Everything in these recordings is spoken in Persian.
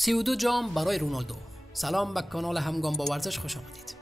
32 جام برای رونالدو. سلام به کانال همگام با ورزش خوش آمدید.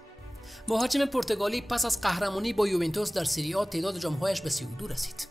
مهاجم پرتغالی پس از قهرمانی با یوونتوس در سری آ تعداد جامهایش به 32 رسید.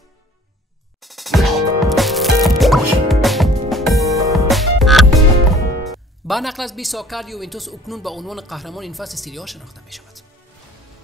با نقل از بی ساکر یوونتوس اکنون به عنوان قهرمان این فصل سری آ شناخته می شود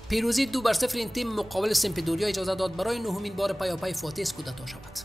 پیروزی دو بر صفر این تیم مقابل سمپدوریا اجازه داد برای نهمین بار پیاپی فاتح اسکودتا شود.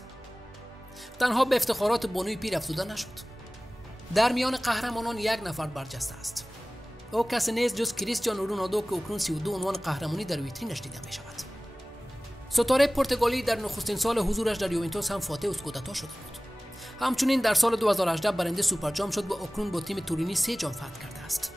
تنها به افتخارات بانوی پیر افزوده نشد. در میان قهرمانان یک نفر برجسته است. او کسی نیست جز کریستیانو رونالدو که اکنون 32 عنوان قهرمانی در ویترینش دیده می شود ستاره پرتغالی در نخستین سال حضورش در یوونتوس هم فاتح اسکودتا شده بود. همچنین در سال 2018 برنده سوپر جام شد و اکنون با تیم تورینی سه جام فتح کرده است.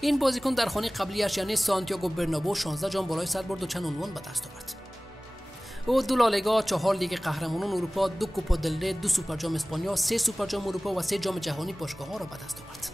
این بازیکن در خانه قبلیش یعنی سانتیاگو برنابو 16 جام بالای سر برد و چند عنوان به دست آورد. او دو لالیگا، چهار لیگ قهرمانان اروپا، دو کوپا دل ری، دو سوپر جام اسپانیا، سه سوپر جام اروپا و سه جام جهانی باشگاه ها را به دست آورد.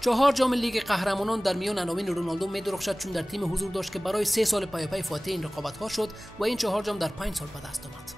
چهار جام لیگ قهرمانان در میان عناوین رونالدو می درخشد چون در تیم حضور داشت که برای سه سال پیاپی فاتح این رقابت ها شد و این چهار جام در پنج سال به دست آمد.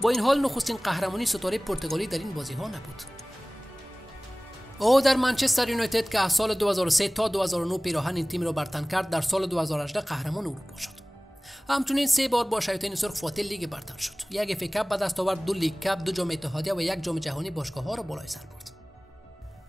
با این حال نخستین قهرمانی ستاره پرتغالی در این بازی ها نبود. او در منچستر یونایتد که از سال 2003 تا 2009 پیراهن این تیم را برتن کرد در سال 2018 قهرمان اروپا شد. همچنین سه بار با شیاطین سرخ فاتح لیگ برتر شد. یک FA Cup به دست آورد دو League Cup دو جام اتحادیه و یک جام جهانی باشگاه ها را بالای سر برد.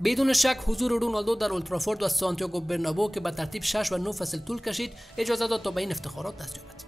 بدون شک حضور رونالدو در اولترافورد و سانتیاگو برنابو که به ترتیب 6 و 9 فصل طول کشید اجازه داد تا به این افتخارات دست یابد.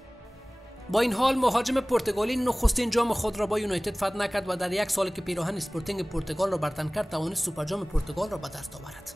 با این حال مهاجم پرتغالی نخستین جام خود را با یونایتد فتح نکرد و در یک سال که پیراهن اسپورتینگ پرتغال را برتن کرد توانست سوپر جام پرتغال را به دست آورد.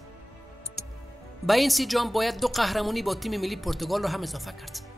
با این سی جام باید دو قهرمانی با تیم ملی پرتغال را هم اضافه کرد.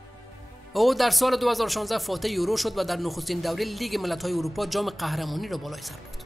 او در سال 2016 فاتح یورو شد و در نخستین دوره لیگ ملت‌های اروپا جام قهرمانی را بالای سر برد.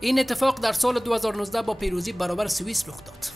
این اتفاق در سال 2019 با پیروزی برابر سوئیس رخ داد.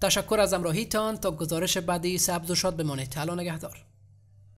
تشکر از همراهیتان تا گزارش بعدی سبز و شاد بمانید. نگهدار.